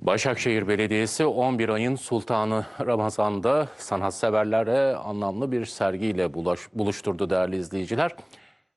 Başakşehir Belediyesi 11 ayın sultanı Ramazan'da sanatseverlere anlamlı bir sergiyle bulaş- buluşturdu değerli izleyiciler.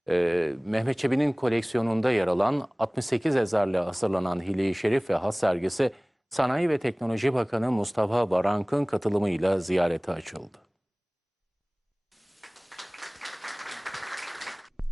Ee, Mehmet Çebi'nin koleksiyonunda yer alan 68 ezerle hazırlanan Hile-i Şerif ve Has sergisi Sanayi ve Teknoloji Bakanı Mustafa Varank'ın katılımıyla ziyarete açıldı.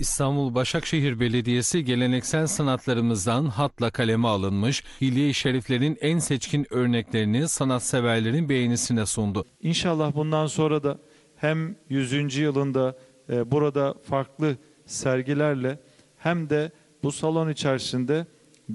İstanbul Başakşehir Belediyesi geleneksel sanatlarımızdan hatla kaleme alınmış Hilye-i Şeriflerin en seçkin örneklerini sanatseverlerin beğenisine sundu. İnşallah bundan sonra da hem 100. yılında e, burada farklı sergilerle hem de bu salon içerisinde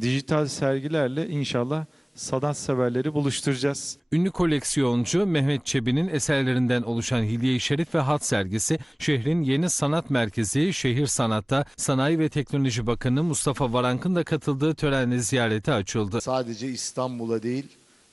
dijital sergilerle inşallah sanatseverleri buluşturacağız. Ünlü koleksiyoncu Mehmet Çebi'nin eserlerinden oluşan Hilye-i Şerif ve Hat sergisi şehrin yeni sanat merkezi Şehir Sanat'ta Sanayi ve Teknoloji Bakanı Mustafa Varank'ın da katıldığı törenle ziyarete açıldı. sadece İstanbul'a değil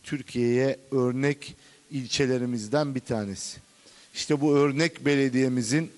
Türkiye'ye örnek ilçelerimizden bir tanesi. İşte bu örnek belediyemizin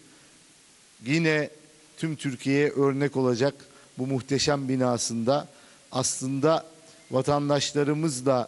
yine tüm Türkiye'ye örnek olacak bu muhteşem binasında aslında vatandaşlarımızla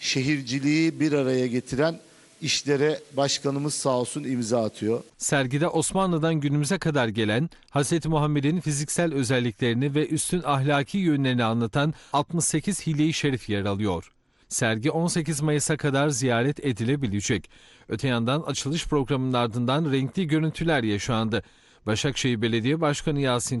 şehirciliği bir araya getiren işlere başkanımız sağ olsun imza atıyor. Sergide Osmanlı'dan günümüze kadar gelen Hz. Muhammed'in fiziksel özelliklerini ve üstün ahlaki yönlerini anlatan 68 hile-i şerif yer alıyor. Sergi 18 Mayıs'a kadar ziyaret edilebilecek. Öte yandan açılış programının ardından renkli görüntüler yaşandı. Başakşehir Belediye Başkanı Yasin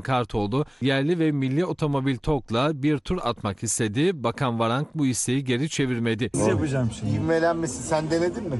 Kartoğlu yerli ve milli otomobil TOG'la bir tur atmak istedi. Bakan Varank bu isteği geri çevirmedi. yapacağım şimdi. İvmelenmesi sen denedin mi?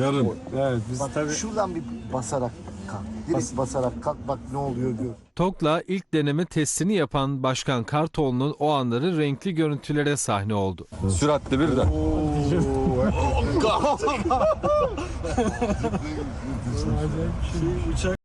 Yarın. Evet biz Bak tabii şuradan bir basarak kalk. Direkt basarak kalk bak ne oluyor gör. TOG'la ilk deneme testini yapan Başkan Kartoğlu'nun o anları renkli görüntülere sahne oldu. Süratli bir de.